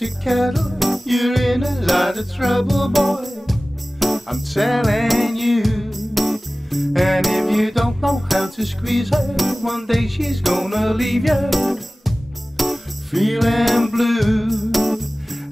your kettle, you're in a lot of trouble, boy. I'm telling you. And if you don't know how to squeeze her, one day she's gonna leave you feeling blue.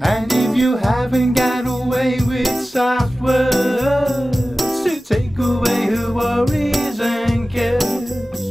And if you haven't got away with soft words to take away her worries and cares,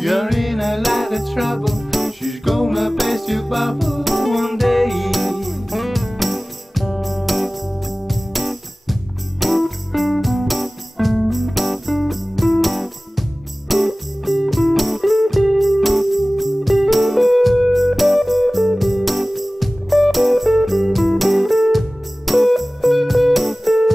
you're in a lot of trouble. She's gonna pass you bubble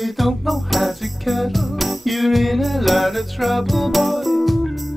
you don't know how to cuddle, you're in a lot of trouble, boy.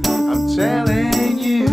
I'm telling you.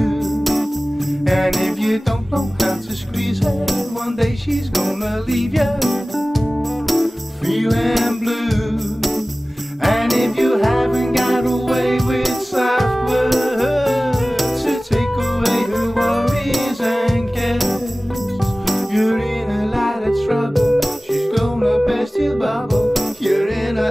And if you don't know how to squeeze her, one day she's gonna leave you feeling blue. And if you haven't got away with soft words to take away her worries and cares, you're in a lot of trouble. She's gonna best your bubble.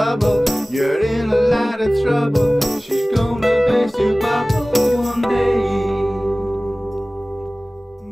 Bubble. You're in a lot of trouble. She's gonna best your bubble one day.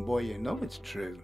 Boy, you know it's true.